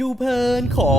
ดูเพลินขอ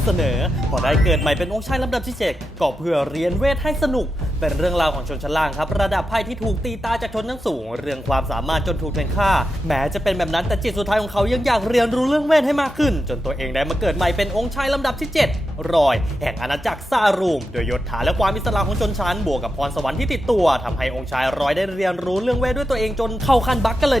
เสนอ พอได้เกิดใหม่เป็นองค์ชายลำดับที่เจ็ดก็เพื่อเรียนเวทให้สนุก เป็นเรื่องราวของชนชั้นล่างครับ ระดับไพ่ที่ถูกตีตาจากชนชั้นสูง เรื่องความสามารถจนถูกแทนค่า แม้จะเป็นแบบนั้นแต่จิตสุดท้ายของเขายังอยากเรียนรู้เรื่องเวทให้มากขึ้น จนตัวเองได้มาเกิดใหม่เป็นองค์ชายลำดับที่ 7 รอย แห่งอาณาจักรซารูม โดยยศถาและความอิสระของชนชั้นบวกกับพรสวรรค์ที่ติดตัวทำให้องค์ชายรอยได้เรียนรู้เรื่องเวทด้วยตัวเองจนเข้าขั้นบักกันเลย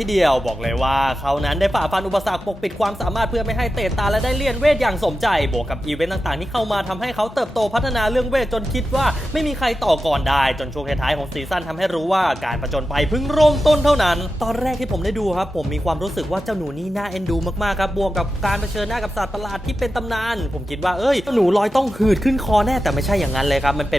ทีเดียว บอกเลยว่าเขานั้นได้ฝ่าฟันอุปสรรคปกปิดความสามารถเพื่อไม่ให้เตะตาและได้เรียนเวทอย่างสมใจ บวกกับอีเวนต์ต่างๆ ที่เข้ามาทำให้เขาเติบโตพัฒนาเรื่องเวทจนคิดว่าไม่มีใครต่อก่อนได้จนช่วงท้ายๆของซีซั่นทำให้รู้ว่าการประจนไปเพิ่งเริ่มต้นเท่านั้น ตอนแรกที่ผมได้ดูครับ ผมมีความรู้สึกว่าเจ้าหนูนี่น่าเอ็นดูมากๆครับบวกกับการเผชิญหน้ากับสัตว์ประหลาดที่เป็นตำนาน ผมคิดว่าเอ้ยเจ้าหนูลอยต้องหืดขึ้นคอแน่แต่ไม่ใช่อย่างนั้นเลยครับมันเป็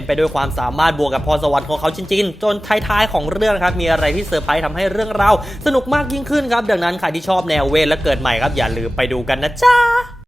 นไปด้วยความสามารถบวกกับพรสวรรค์ของเขาจริงๆ จนท้ายๆของเรื่องครับมีอะไรที่เซอร์ไพรส์ทำให้เรื่องราวสนุกมากยิ่งขึ้นครับดังนั้นใครที่ชอบแนวเวทและเกิดใหม่ครับอย่าลืมไปดูกันนะจ๊ะ